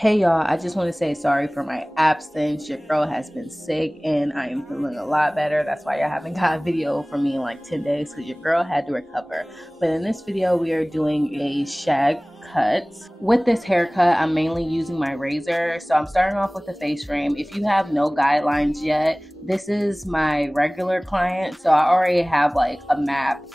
Hey y'all, I just want to say sorry for my absence. Your girl has been sick and I am feeling a lot better. That's why I haven't got a video from me in like 10 days because your girl had to recover. But in this video, we are doing a shag cut. With this haircut, I'm mainly using my razor. So I'm starting off with the face frame. If you have no guidelines yet, this is my regular client. So I already have like a map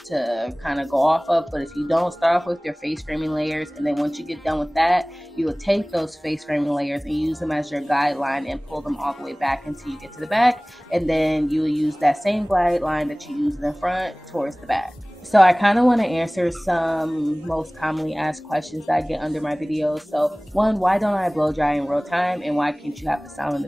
to kind of go off of. But if you don't start off with your face framing layers, and then once you get done with that, you will take those face framing layers and use them as your guideline and pull them all the way back until you get to the back. And then you will use that same guideline that you use in the front towards the back. So I kind of want to answer some most commonly asked questions that I get under my videos. So one, why don't I blow dry in real time and why can't you have the sound in the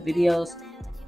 videos?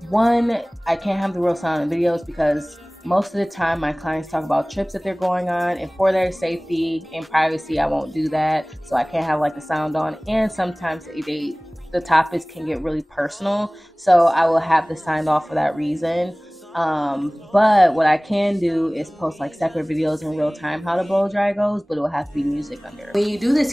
One, I can't have the real sound in the videos because most of the time my clients talk about trips that they're going on and for their safety and privacy, I won't do that. So I can't have like the sound on and sometimes they the topics can get really personal. So I will have the sound off for that reason. Um, but what I can do is post like separate videos in real time how the blow dry goes, but it will have to be music under. When you do this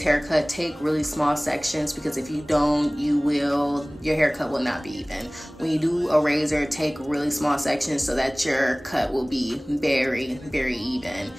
haircut, take really small sections because if you don't, you will, your haircut will not be even. When you do a razor, take really small sections so that your cut will be very, very even.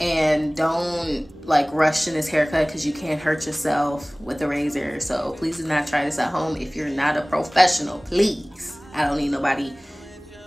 And don't like rush in this haircut because you can't hurt yourself with a razor. So please do not try this at home if you're not a professional, please. I don't need nobody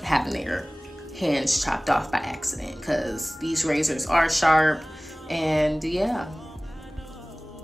having their hands chopped off by accident because these razors are sharp and yeah.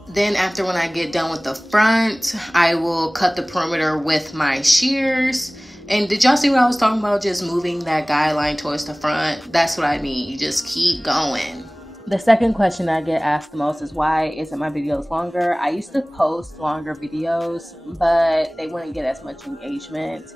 Then after when I get done with the front I will cut the perimeter with my shears. And did y'all see what I was talking about? Just moving that guideline towards the front? That's what I mean. You just keep going. The second question I get asked the most is why isn't my videos longer? I used to post longer videos, but they wouldn't get as much engagement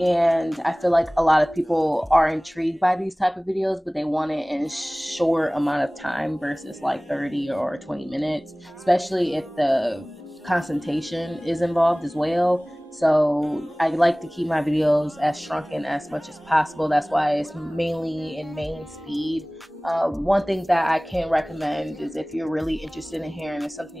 and i feel like a lot of people are intrigued by these type of videos but they want it in short amount of time versus like 30 or 20 minutes especially if the concentration is involved as well. So i like to keep my videos as shrunken as much as possible. That's why it's mainly in main speed. Um, one thing that i can recommend is if you're really interested in hearing and it's something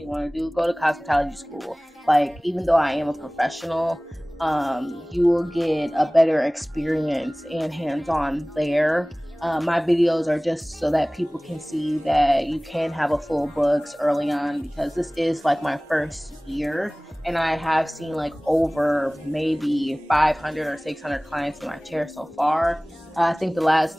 you want to do go to cosmetology school. Like even though i am a professional um, you will get a better experience and hands on there. Uh, my videos are just so that people can see that you can have a full books early on because this is like my first year and I have seen like over maybe 500 or 600 clients in my chair so far. Uh, I think the last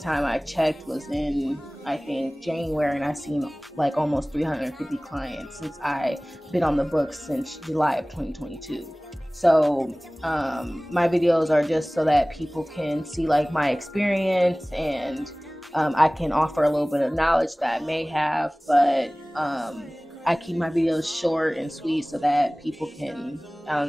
time I checked was in I think January and I've seen like almost 350 clients since I've been on the books since July of 2022. So um, my videos are just so that people can see like my experience and um, I can offer a little bit of knowledge that I may have, but um, I keep my videos short and sweet so that people can, I don't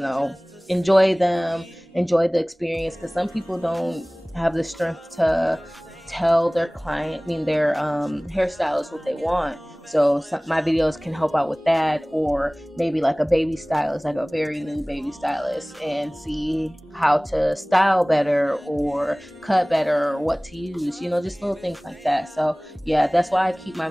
know, enjoy them, enjoy the experience. Because some people don't have the strength to tell their client, I mean, their um, hairstylist what they want. So some, my videos can help out with that, or maybe like a baby stylist, like a very new baby stylist, and see how to style better or cut better or what to use. You know, just little things like that. So yeah, that's why I keep my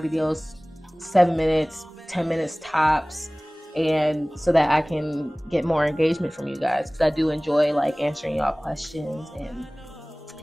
videos seven minutes, ten minutes tops and so that I can get more engagement from you guys because I do enjoy like answering y'all questions and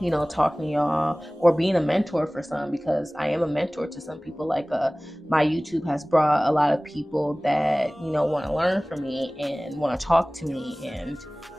you know, talking y'all or being a mentor for some because I am a mentor to some people. Like uh, my YouTube has brought a lot of people that you know want to learn from me and want to talk to me and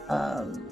um,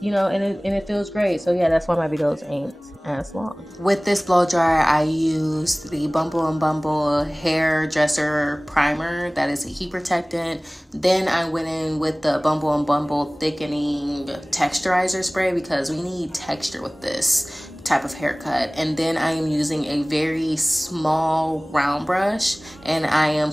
you know, and it, and it feels great. So yeah, that's why my videos ain't as long. With this blow dryer, I used the Bumble and Bumble hairdresser primer that is a heat protectant. Then I went in with the Bumble and Bumble thickening texturizer spray because we need texture with this type of haircut and then I am using a very small round brush and I am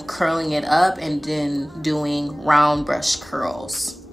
curling it up and then doing round brush curls.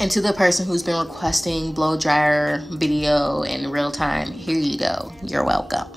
And to the person who's been requesting blow dryer video in real time, here you go. You're welcome.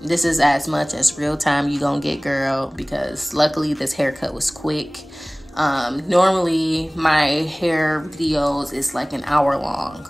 This is as much as real time you gonna get, girl, because luckily this haircut was quick. Um, normally my hair videos is like an hour long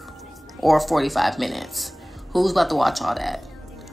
or 45 minutes. Who's about to watch all that?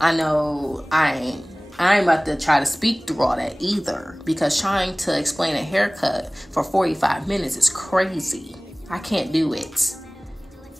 I know I ain't. I ain't about to try to speak through all that either because trying to explain a haircut for 45 minutes is crazy. I can't do it.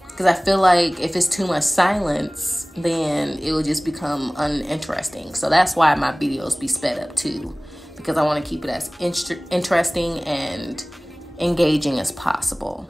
Because I feel like if it's too much silence, then it will just become uninteresting. So that's why my videos be sped up too. Because I want to keep it as interesting and engaging as possible.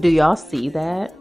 Do y'all see that?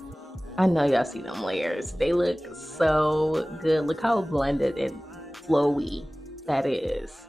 I know y'all see them layers. They look so good. Look how blended and flowy that is.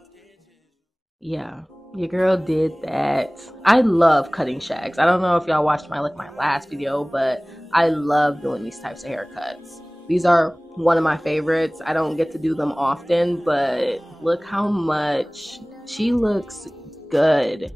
Yeah, your girl did that. I love cutting shags. I don't know if y'all watched my like my last video, but I love doing these types of haircuts. These are one of my favorites. I don't get to do them often, but look how much she looks good.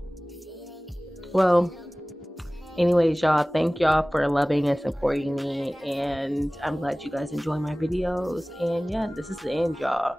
Well, anyways y'all thank y'all for loving and supporting me and i'm glad you guys enjoy my videos. And yeah this is the end y'all.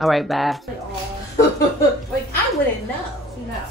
All right bye. Like i wouldn't know. No.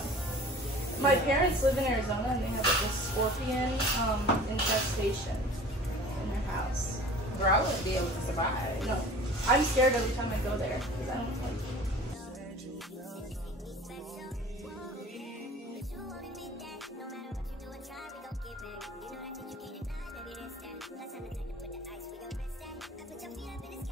My parents live in arizona and they have like a scorpion um, infestation in their house. Bro i wouldn't be able to survive. No. I'm scared every time i go there because i don't like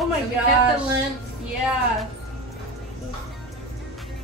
Oh my god. the length. Yeah.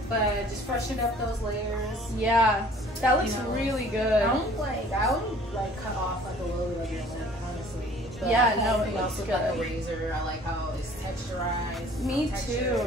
But just freshen up those layers. Yeah. That looks you know, really good. I don't like I would like cut off like a little bit of your lip, honestly. But yeah, no, it looks good. Like a razor. I like how it's texturized. Me too.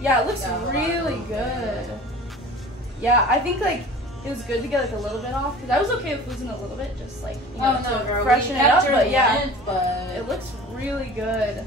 Yeah, it looks really good. Yeah, I think like it was good to get like a little bit off because I was okay with losing a little bit, just like you oh, know, oh, no, to girl, freshen it up. But yeah, length, but it looks really good.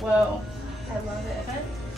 Whoa, I love it.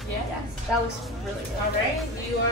Yeah. Yes, that looks really good. All right, you are.